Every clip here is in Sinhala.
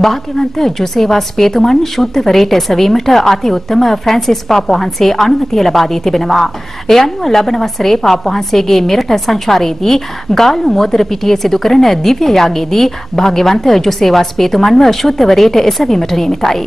භාග්‍යවන්ත ජුසේවාස් පේතුමන් ශුද්ධවරයට එසවීමට අති උත්තම ෆ්‍රැන්සිස් පාප් වහන්සේ අනුමැතිය ලබා දී තිබෙනවා. ඒ අනුව ලබන වසරේ පාප් වහන්සේගේ මෙරට සංචාරයේදී ගාල්ලු මෝදර පිටියේ සිදු කරන දිව්‍ය යාගයේදී භාග්‍යවන්ත ජුසේවාස් පේතුමන්ව ශුද්ධවරයට එසවීමට නියමිතයි.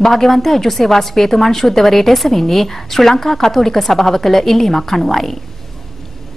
භාග්‍යවන්ත ජුසේවාස් පේතුමන් ශුද්ධවරයට එසවෙන්නේ ශ්‍රී ලංකා කතෝලික සභාව කළ ඉල්ලීමක් අනුවයි.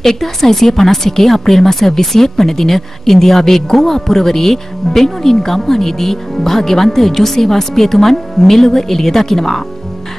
එක්දා සයිසිය පනස්සකේ අප්‍රේල් මස විසියෙක් වන දින ඉන්දියාවේ ගෝවා පුරවරයේ බෙනොලින් ගම්මානයේදී භාග්‍යවන්ත ජුසේවාස් පියතුමන් මෙලොව එළිය දකිනවා.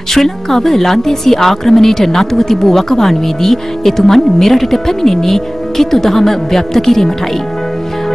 ශ්‍රී ලංකාව ලන්දේසී ආක්‍රමණයට නතුව තිබූ වකවානුවේදී එතුමන් මෙරටට පැමිණෙන්නේ කිතු දහම ව්‍යප්ත කිරීමටයි.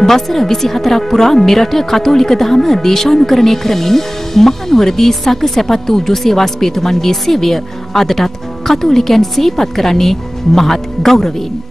වසර විසි හතරක් පුරා මෙරට කතෝලික දහම දේශානුකරණය කරමින් මහනුවරදී සග සැපත් වූ ජුසේවාස් පේතුමන්ගේ සේවය අදටත් කතෝලිකයන් සිහිපත් කරන්නේ මහත් ගෞරවයෙන්.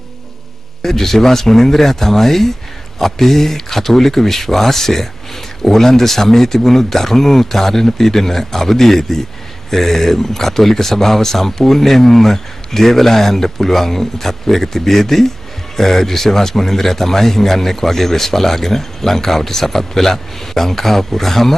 ජුසෙවාස් මුනින්ද්‍රයා තමයි අපේ කතෝලික විශ්වාසය ඕලන්ද සමයේ තිබුණු දරුණු තාඩන පීඩන අවධියේදී කතෝලික සභාව සම්පූර්ණයෙන්ම දේවලා යන්න පුළුවන් තත්වයක තිබියදී ජුසෙවාස් මුනින්ද්‍රයා තමයි හිඟන්නෙක් වගේ වෙස් බලාගෙන ලංකාවට සපත් වෙලා ලංකාව පුරාම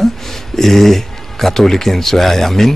ඒ කතෝලිකයන් සොයා යමින්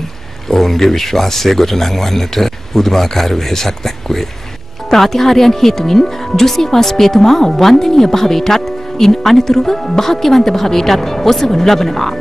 ඔවුන්ගේ විශ්වාසය ගොඩනංවන්නට පුදුමාකාර වෙහෙසක් දැක්වේ. ප්‍රාතිහාරයන් හේතුවින් ජුසේවාස් පේතුමා වන්දනීය භාවයටත් ඉන් අනතුරුව භාග්‍යවන්ත භාවයටත් ඔසවනු ලබනවා.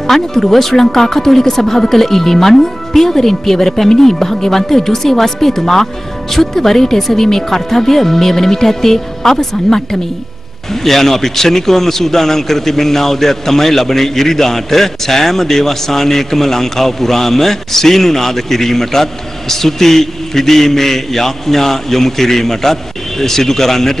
අනතුරුව ශ්‍රී ලංකා කතෝලික සභාව කළ ඉල්ලීම අනුව පියවරෙන් පියවර පැමිණි භාග්‍යවන්ත ජුසේවාස් පේතුමා ශුද්ධ වරයට එසවීමේ කර්තව්‍ය මේ වන විට ඇත්තේ අවසන් මට්ටමේ. යන අපි ක්ෂණිකවම සූදානම් කර තිබෙනා උදයක් තමයි ලබන ඉරිදාට සෑම දේවස්ථානයකම ලංකාව පුරාම සීනු නාද කිරීමටත් ස්තුති පිදීමේ යාඥා යොමු කිරීමටත් සිදු කරන්නට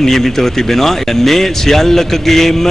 නියමිතව තිබෙනවා. මේ සියල්ලකගේම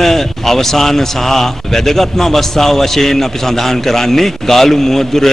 අවසාන සහ වැදගත්ම අවස්ථාව වශයෙන් අපි සඳහන් කරන්නේ ගාලු මුවදුර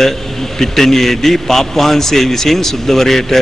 පිට්ටනියේදී පාප් වහන්සේ විසින් සුද්ධවරයට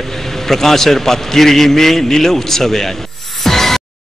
ප්‍රකාශයට පත් කිරීමේ නිල උත්සවයයි.